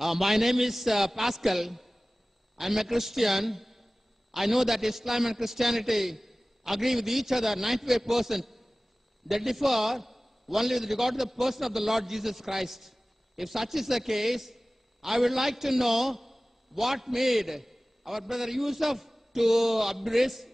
Uh, my name is uh, Pascal. I'm a Christian. I know that Islam and Christianity agree with each other 98%. They differ only with regard to the person of the Lord Jesus Christ. If such is the case, I would like to know what made our brother Yusuf to embrace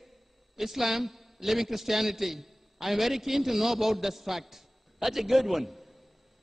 Islam, living Christianity. I'm very keen to know about this fact. That's a good one.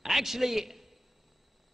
Actually,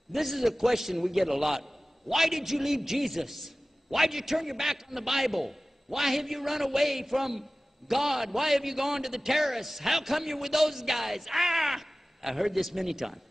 this is a question we get a lot. Why did you leave Jesus? Why did you turn your back on the Bible? Why have you run away from God? Why have you gone to the terrorists? How come you're with those guys? Ah! I heard this many times.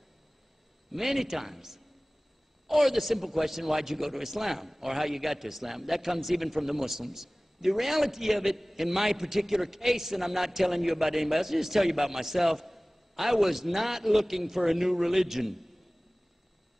Many times. Or the simple question, why'd you go to Islam? Or how you got to Islam. That comes even from the Muslims. The reality of it, in my particular case, and I'm not telling you about anybody else, I just tell you about myself, I was not looking for a new religion.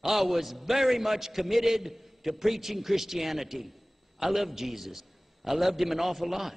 I was very much committed to preaching Christianity. I loved Jesus. I loved him an awful lot.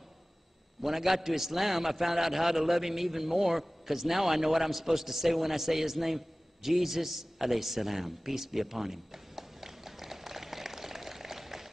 When I got to Islam, I found out how to love him even more because now I know what I'm supposed to say when I say his name. Jesus alayhi salam, peace be upon him.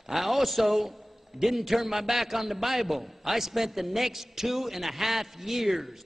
I also didn't turn my back on the Bible. I spent the next two and a half years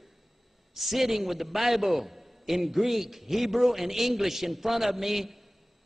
sitting with the Bible in Greek, Hebrew, and English in front of me,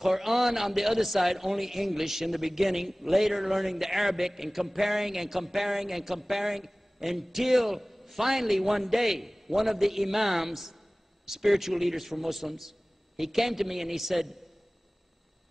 Quran on the other side, only English in the beginning, later learning the Arabic and comparing and comparing and comparing until finally one day, one of the Imams, spiritual leaders for Muslims, he came to me and he said,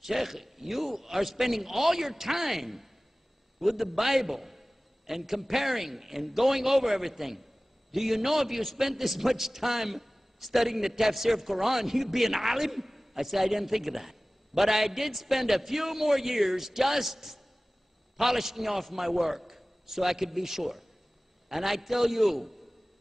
Sheikh, you are spending all your time with the Bible and comparing and going over everything. Do you know if you spent this much time studying the tafsir of Quran, you'd be an alim? I said, I didn't think of that. But I did spend a few more years just polishing off my work so I could be sure. And I tell you,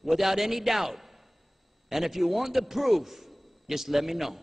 without any doubt, and if you want the proof, just let me know.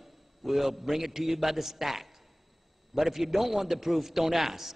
We'll bring it to you by the stack. But if you don't want the proof, don't ask.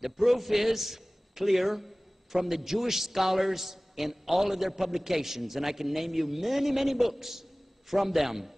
The proof is clear from the Jewish scholars in all of their publications, and I can name you many, many books from them.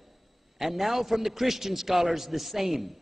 And now from the Christian scholars, the same,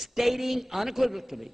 stating unequivocally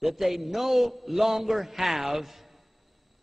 that they no longer have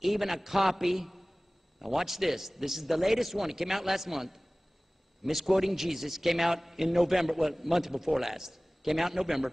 even a copy. Now, watch this. This is the latest one. It came out last month. Misquoting Jesus. Came out in November, well, month before last. Came out in November.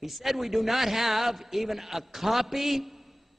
He said we do not have even a copy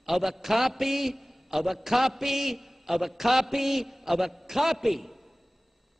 of a copy of a copy of a copy of a copy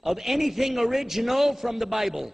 of anything original from the Bible.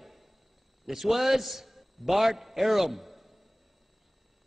This was Bart Ehrman.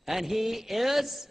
And he is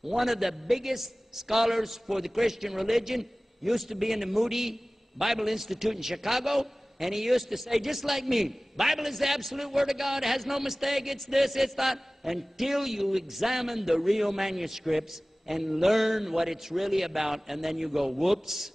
one of the biggest scholars for the Christian religion, used to be in the Moody Bible Institute in Chicago, and he used to say, just like me, Bible is the absolute word of God, it has no mistake, it's this, it's that, until you examine the real manuscripts and learn what it's really about, and then you go, whoops,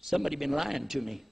somebody been lying to me.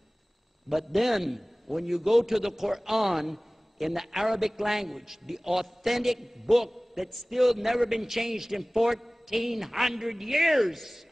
But then, when you go to the Quran in the Arabic language, the authentic book that's still never been changed in 1400 years,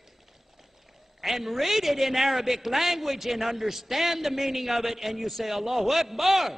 and read it in Arabic language and understand the meaning of it, and you say, Allahu Akbar.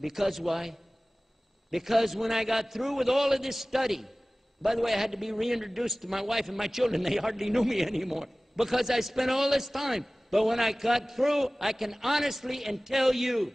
Because why? Because when I got through with all of this study, by the way, I had to be reintroduced to my wife and my children. They hardly knew me anymore because I spent all this time. But when I got through, I can honestly and tell you,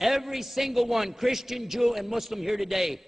every single one, Christian, Jew, and Muslim here today,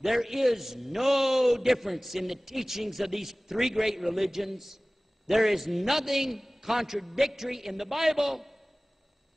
there is no difference in the teachings of these three great religions. There is nothing contradictory in the Bible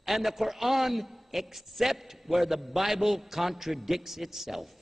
and the Quran except where the Bible contradicts itself.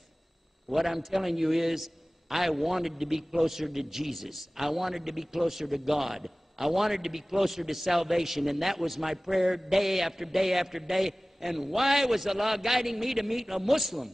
What I'm telling you is, I wanted to be closer to Jesus. I wanted to be closer to God. I wanted to be closer to salvation, and that was my prayer day after day after day. And why was Allah guiding me to meet a Muslim?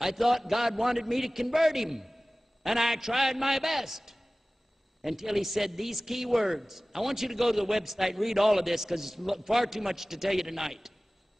I thought God wanted me to convert him, and I tried my best until he said these key words. I want you to go to the website read all of this because it's far too much to tell you tonight.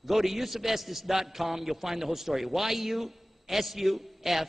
Go to yusufestes.com, you'll find the whole story. Y U S U F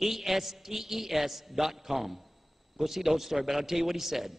E S T E S dot com. Go see the whole story, but I'll tell you what he said.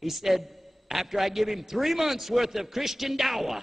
He said, after I give him three months worth of Christian dawah,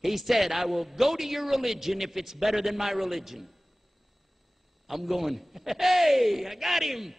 He said, I will go to your religion if it's better than my religion. I'm going, hey, I got him.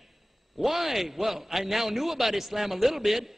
Why? Well, I now knew about Islam a little bit.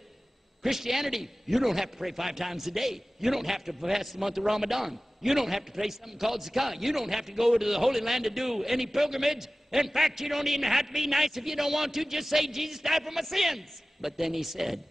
Christianity, you don't have to pray five times a day. You don't have to fast the month of Ramadan. You don't have to pray something called zakah. You don't have to go to the Holy Land to do any pilgrimage. In fact, you don't even have to be nice if you don't want to. Just say, Jesus died for my sins. But then he said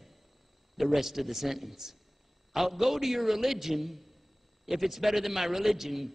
the rest of the sentence I'll go to your religion if it's better than my religion,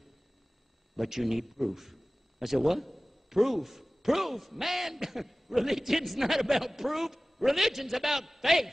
but you need proof. I said, What? Proof. Proof. Man, religion's not about proof, religion's about faith.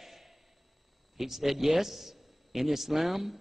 He said, Yes, in Islam,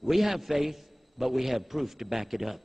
we have faith, but we have proof to back it up.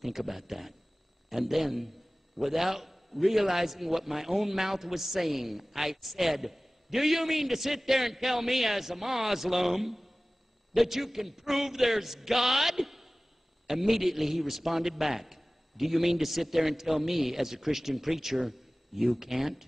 Think about that. And then, without realizing what my own mouth was saying, I said, Do you mean to sit there and tell me, as a Muslim, that you can prove there's God? Immediately he responded back, Do you mean to sit there and tell me, as a Christian preacher, you can't?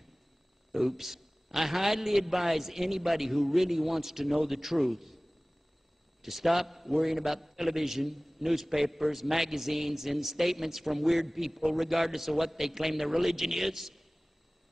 Oops. I highly advise anybody who really wants to know the truth to stop worrying about television, newspapers, magazines, and statements from weird people, regardless of what they claim their religion is.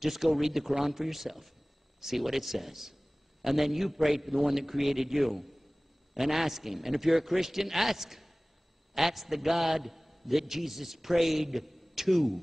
Just go read the Quran for yourself. See what it says. And then you pray to the one that created you and ask him. And if you're a Christian, ask. Ask the God that Jesus prayed to.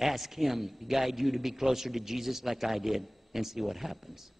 Ask him to guide you to be closer to Jesus like I did and see what happens.